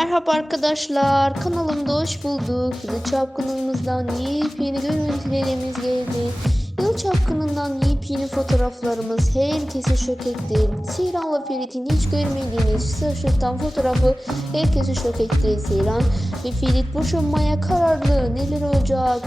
Merhaba arkadaşlar, kanalımda hoş bulduk. Yılı Çapkınımızdan yepyeni görüntülerimiz geldi. Yılı Çapkınından yepyeni fotoğraflarımız herkesi şok etti. Seyran'la Ferit'in hiç görmediğiniz şaşırtan fotoğrafı herkesi şok etti. Seyran ve Ferit boşanmaya kararlı. Neler olacak?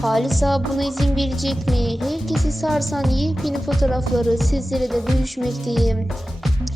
Halisa buna izin verecek mi? Herkesi sarsan yepyeni fotoğrafları sizlere de bölüşmekteyim.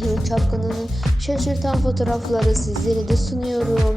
Yıl Çapkını'nın şaşırtan fotoğrafları sizlere de sunuyorum.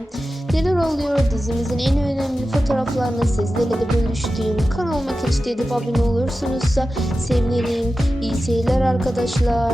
Neler oluyor dizimizin en önemli fotoğraflarını sizlerle de bölüştüğüm kanalıma keşke edip abone olursunuzsa sevinirim. İyi seyirler arkadaşlar.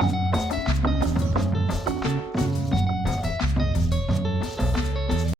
Bye.